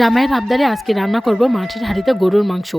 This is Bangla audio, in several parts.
জামাইয়ের আবদারে আজকে রান্না করব মাটির হাঁড়িতে গরুর মাংস।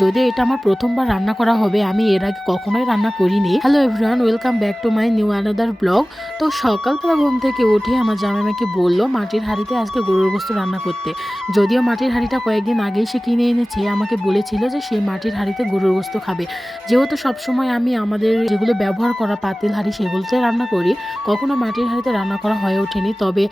যদিও এটা আমার প্রথমবার রান্না করা হবে, আমি এর আগে কখনোই রান্না করিনি। Hello everyone welcome back to my new another vlog তো সকালবেলা ঘুম থেকে উঠে আমার জামাইমাকে বলল মাটির হাঁড়িতে আজকে গরুর গোস্ত রান্না করতে। যদিও মাটির হাঁড়িটা কয়েকদিন আগেই সে কিনে এনেছে, আমাকে বলেছিল যে সে মাটির হাঁড়িতে গরুর গোস্ত খাবে। যেহেতু সবসময় আমি আমাদের যেগুলো ব্যবহার করা পাতিল হাঁড়ি সেগুলোতে রান্না করি, কখনো মাটির হাঁড়িতে রান্না করা হয়ে ওঠেনি। তবে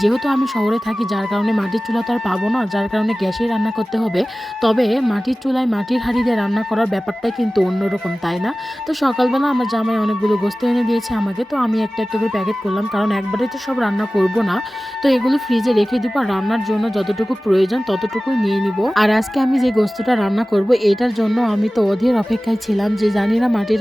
যেহেতু আমি শহরে থাকি, যার কারণে মাটির চুলা তো আর পাবো না, যার কারণে গ্যাসেই রান্না করতে হবে। তবে মাটির চুলায় মাটির হাঁড়ি দিয়ে রান্না করার ব্যাপারটাই কিন্তু অন্যরকম, তাই না? তো সকালবেলা আমার জামাই অনেকগুলো গোস্ত এনে দিয়েছে আমাকে, তো আমি একটা একটা করে প্যাকেট করলাম। কারণ একবারে তো সব রান্না করব না। তো এগুলো ফ্রিজে রেখে দিব আর রান্নার জন্য যতটুকু প্রয়োজন ততটুকুই নিয়ে নিব। আর আজকে আমি যে গোস্তটা রান্না করব, এটার জন্য আমি তো অধীর অপেক্ষায় ছিলাম যে জানি না মাটির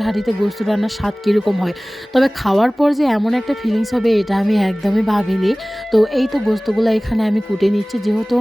হাঁড়িতে গোস্ত রান্নার স্বাদ কীরকম হয়। তবে খাওয়ার পর যে এমন একটা ফিলিংস হবে, এটা আমি একদমই ভাবিনি। তো এই তো গোস্তগুলো এখানে আমি কুটে নিচ্ছি। যেহেতু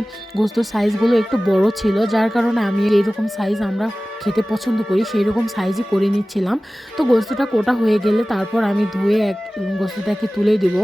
গোস্তর সাইজগুলো একটু বড় ছিল, যার কারণে আমি এইরকম সাইজ আমরা খেতে পছন্দ করি সেই রকম সাইজই করে নিচ্ছিলাম। তো গোস্তটা কোটা হয়ে গেলে তারপর আমি ধুয়ে এক, গোস্তটাকে তুলে দিব।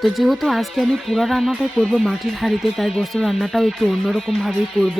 তো যেহেতু আজকে আমি পুরো রান্নাটাই করব মাটির হাঁড়িতে, তাই গোস্ত রান্নাটাও একটু অন্যরকমভাবেই করব।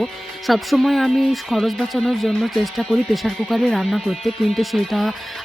সবসময় আমি খরচ বাঁচানোর জন্য চেষ্টা করি প্রেশার কুকারে রান্না করতে, কিন্তু সেটা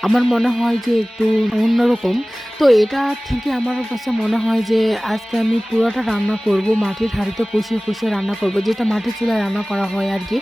আমার মনে হয় যে একটু অন্যরকম। তো এটা থেকে আমার কাছে মনে হয় যে আজকে আমি পুরোটা রান্না করব, মাটির হাঁড়িতে কষিয়ে কষিয়ে রান্না করব। যেটা মাটির চুলায় রান্না করা হয় আর কি।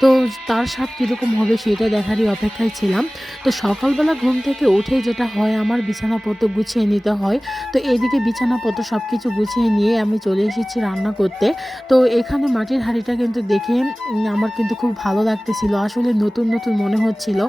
তো তার স্বাদ কীরকম হবে সেটা দেখারই অপেক্ষায় ছিলাম। তো সকালবেলা ঘুম থেকে উঠে যেটা হয়, আমার বিছানাপত্র গুছিয়ে নিতে হয়। তো এদিকে বিছানাপত্র সব কিছু গুছিয়ে নিয়ে আমি চলে এসেছি রান্না করতে। তো এখানে মাটির হাঁড়িটা কিন্তু দেখে আমার কিন্তু খুব ভালো লাগতেছিল। আসলে নতুন নতুন মনে হচ্ছিল।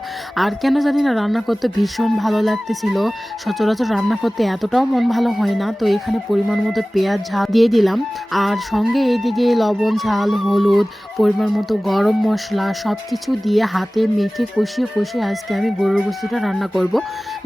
আর কেন জানি না, রান্না করতে ভীষণ ভালো লাগতেছিল। সচরাচর রান্না করতে এতটাও মন ভালো হয় না। তো এখানে পরিমাণ মতো পেঁয়াজ, ঝাল দিয়ে দিলাম। আর সঙ্গে এইদিকে লবণ, ঝাল হলুদ, পরিমাণ মতো গরম মশলা সব কিছু দিয়ে হাতে মেখে কষিয়ে কষিয়ে আজকে আমি গরুর গোস্তটা রান্না করব।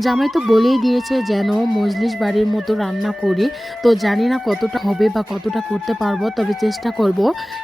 জামাই তো বলেই দিয়েছে যেন মজলিস বাড়ির মতো রান্না করি। তো জানি না কতটা হবে বা কতটা করতে পারব, তবে চেষ্টা করব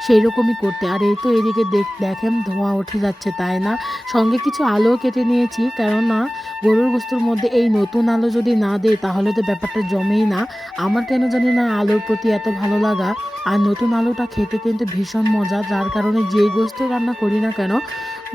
সেই রকমই করতে। আর এই তো এদিকে দেখ দেখেন ধোঁয়া উঠে যাচ্ছে, তাই না? সঙ্গে কিছু আলুও কেটে নিয়েছি, কেননা গরুর গোস্তর মধ্যে এই নতুন আলু যদি না দেয় তাহলে তো ব্যাপারটা জমেই না। আমার কেন জানি না আলুর প্রতি এত ভালো লাগা। আর নতুন আলুটা খেতে কিন্তু ভীষণ মজা, যার কারণে যে গোস্ত রান্না করি না কেন,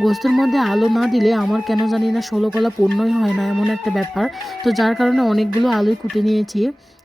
গোস্তের মধ্যে আলো না দিলে আমার কেন জানি না ষোলো কলা পণ্যই হয় না, এমন একটা ব্যাপার। তো যার কারণে অনেকগুলো আলুই কুটে নিয়েছি।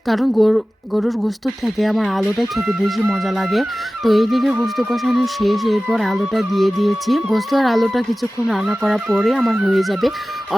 কারণ গরু গরুর গোস্ত থেকে আমার আলুটাই খেতে বেশি মজা লাগে। তো এইদিকে গোস্ত কষানো শেষ, এরপর আলুটা দিয়ে দিয়েছি। গোস্ত আর আলুটা কিছুক্ষণ রান্না করার পরে আমার হয়ে যাবে।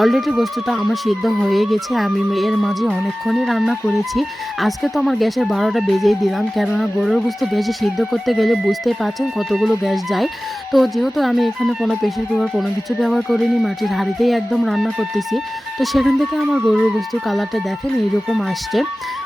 অলরেডি গোস্তটা আমার সিদ্ধ হয়ে গেছে, আমি এর মাঝে অনেকক্ষণই রান্না করেছি। আজকে তো আমার গ্যাসের বারোটা বেজেই দিলাম, কেননা গরুর গোস্ত গ্যাসে সিদ্ধ করতে গেলে বুঝতেই পারছেন কতগুলো গ্যাস যায়। তো যেহেতু আমি এখানে কোনো প্রেশার কুকার কোনো কিছু ব্যবহার করিনি, মাটির হাঁড়িতেই একদম রান্না করতেছি। তো সেখান থেকে আমার গরুর গোস্তুর কালারটা দেখেন, এইরকম আসছে।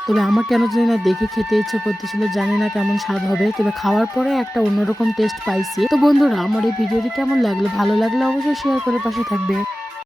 তবে আমার কেন জানি না দেখে খেতে ইচ্ছে করতেছিল, জানি না কেমন স্বাদ হবে। তবে খাওয়ার পরে একটা অন্যরকম টেস্ট পাইছি। তো বন্ধুরা, আমার এই ভিডিওটি কেমন লাগল, ভালো লাগলে অবশ্যই শেয়ার করে পাশে থাকবে।